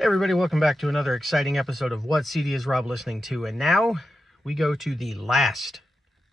Hey everybody, welcome back to another exciting episode of What CD is Rob listening to? And now we go to the last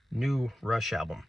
new Rush album.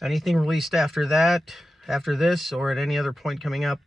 Anything released after that, after this, or at any other point coming up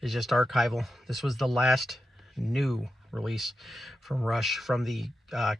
is just archival. This was the last new release from Rush from the uh,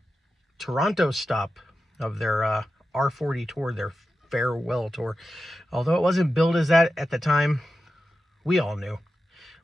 Toronto stop of their uh, R40 tour, their farewell tour. Although it wasn't billed as that at the time, we all knew.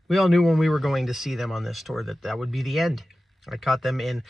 We all knew when we were going to see them on this tour that that would be the end. I caught them in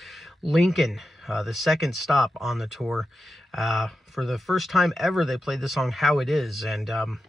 Lincoln, uh, the second stop on the tour. Uh, for the first time ever, they played the song How It Is. And um,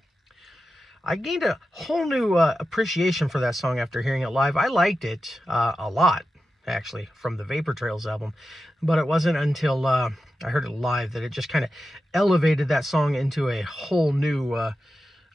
I gained a whole new uh, appreciation for that song after hearing it live. I liked it uh, a lot, actually, from the Vapor Trails album. But it wasn't until uh, I heard it live that it just kind of elevated that song into a whole new, uh,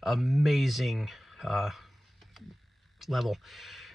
amazing level.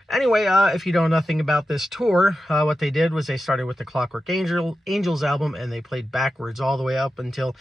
Anyway, uh, if you know nothing about this tour, uh, what they did was they started with the Clockwork Angel Angels album and they played backwards all the way up until,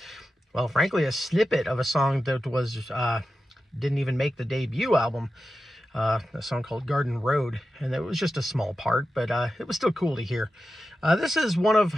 well, frankly, a snippet of a song that was uh, didn't even make the debut album, uh, a song called Garden Road, and it was just a small part, but uh, it was still cool to hear. Uh, this is one of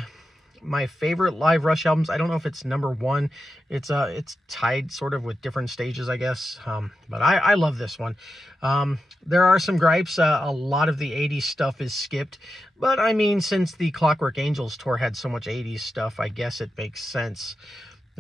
my favorite live Rush albums. I don't know if it's number one. It's uh, it's tied sort of with different stages, I guess. Um, but I, I love this one. Um, there are some gripes. Uh, a lot of the 80s stuff is skipped. But I mean, since the Clockwork Angels tour had so much 80s stuff, I guess it makes sense.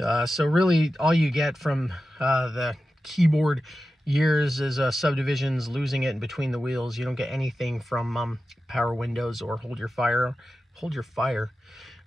Uh, so really, all you get from uh, the keyboard years is uh, subdivisions losing it in between the wheels. You don't get anything from um, Power Windows or Hold Your Fire. Hold Your Fire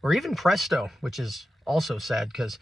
or even Presto, which is also sad because,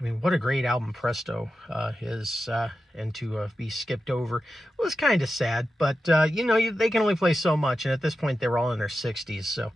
I mean, what a great album Presto uh, is, uh, and to uh, be skipped over was kind of sad. But uh, you know, you, they can only play so much, and at this point, they were all in their 60s, so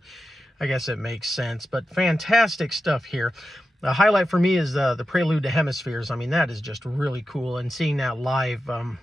I guess it makes sense. But fantastic stuff here. The highlight for me is uh, the Prelude to Hemispheres. I mean, that is just really cool, and seeing that live, um,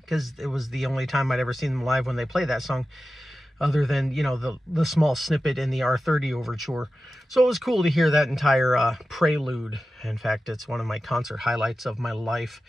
because it was the only time I'd ever seen them live when they played that song other than you know the the small snippet in the R30 overture. So it was cool to hear that entire uh, prelude. In fact, it's one of my concert highlights of my life.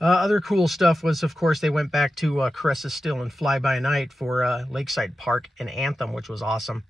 Uh, other cool stuff was, of course, they went back to uh, Caress Still and Fly By Night for uh, Lakeside Park and Anthem, which was awesome.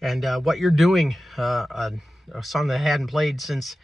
And uh, What You're Doing, uh, a, a song that I hadn't played since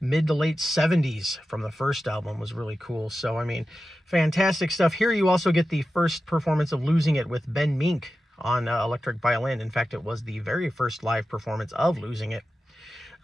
mid to late 70s from the first album was really cool. So, I mean, fantastic stuff. Here you also get the first performance of Losing It with Ben Mink on uh, electric violin. In fact, it was the very first live performance of Losing It.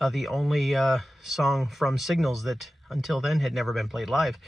Uh, the only uh, song from Signals that until then had never been played live.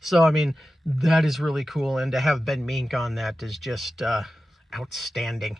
So, I mean, that is really cool. And to have Ben Mink on that is just uh, outstanding.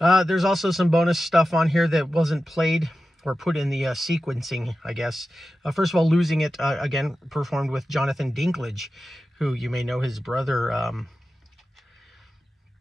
Uh, there's also some bonus stuff on here that wasn't played or put in the uh, sequencing, I guess. first of all, Losing It, again, performed with Jonathan Dinklage, who you may know his brother um,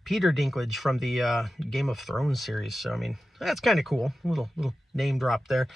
Peter Dinklage from the uh, Game of Thrones series. So, I mean, that's kind of cool. Little little name drop there.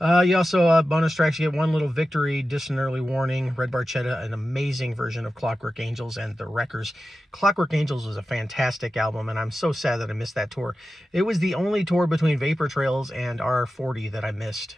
Uh, you also, uh, bonus tracks, you get One Little Victory, Distant Early Warning, Red Barchetta, an amazing version of Clockwork Angels, and The Wreckers. Clockwork Angels was a fantastic album, and I'm so sad that I missed that tour. It was the only tour between Vapor Trails and R40 that I missed.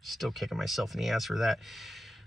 Still kicking myself in the ass for that.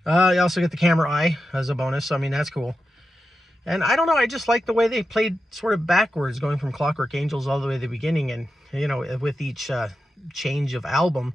Uh, you also get the camera eye as a bonus. I mean, that's cool. And I don't know, I just like the way they played sort of backwards, going from Clockwork Angels all the way to the beginning. And, you know, with each uh, change of album,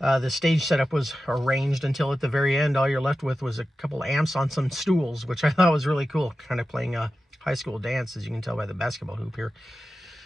uh, the stage setup was arranged until at the very end, all you're left with was a couple amps on some stools, which I thought was really cool, kind of playing a high school dance, as you can tell by the basketball hoop here.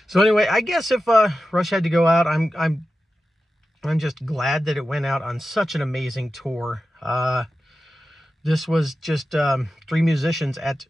So anyway, I guess if uh, Rush had to go out, I'm I'm I'm just glad that it went out on such an amazing tour. Uh, this was just um, three musicians at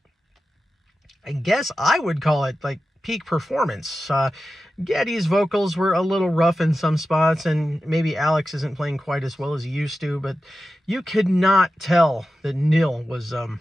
I guess I would call it like peak performance. Uh, Geddy's vocals were a little rough in some spots, and maybe Alex isn't playing quite as well as he used to, but you could not tell that Neil was um,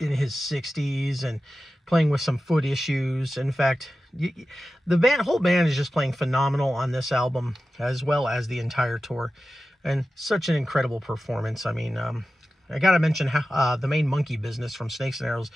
in his 60s and playing with some foot issues. In fact, the band, whole band is just playing phenomenal on this album, as well as the entire tour, and such an incredible performance. I mean, um, I gotta mention uh, the main monkey business from Snakes and Arrows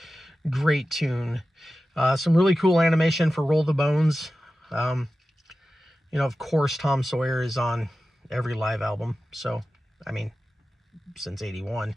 Great tune. Uh, some really cool animation for Roll the Bones. Um, you know, of course, Tom Sawyer is on every live album. So, I mean, since 81.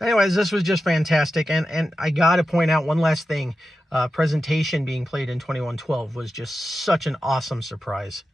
anyways, this was just fantastic. And, and I got to point out one last thing. Uh, presentation being played in 2112 was just such an awesome surprise.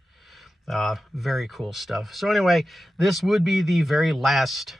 Uh, very cool stuff. So anyway, this would be the very last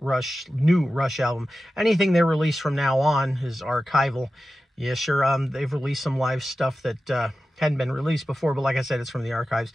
Rush, new Rush album. Anything they release from now on is archival. Yeah, sure, um, they've released some live stuff that uh, hadn't been released before, but like I said, it's from the archives.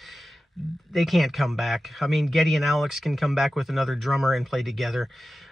They can't come back. I mean, Geddy and Alex can come back with another drummer and play together.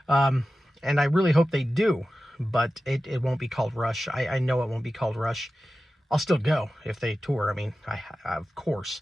Um, and I really hope they do, but it, it won't be called Rush. I, I know it won't be called Rush. I'll still go if they tour. I mean, I, I of course.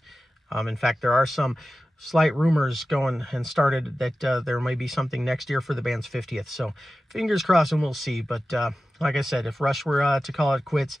Um, in fact, there are some slight rumors going and started that uh, there may be something next year for the band's 50th. So fingers crossed and we'll see. But uh, like I said, if Rush were uh, to call it quits,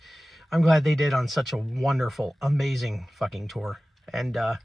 I'm glad they did on such a wonderful, amazing fucking tour. And, uh,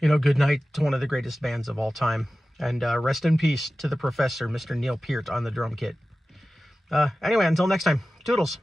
you know, good night to one of the greatest bands of all time. And uh, rest in peace to the professor, Mr. Neil Peart, on the drum kit. Uh, anyway, until next time, toodles.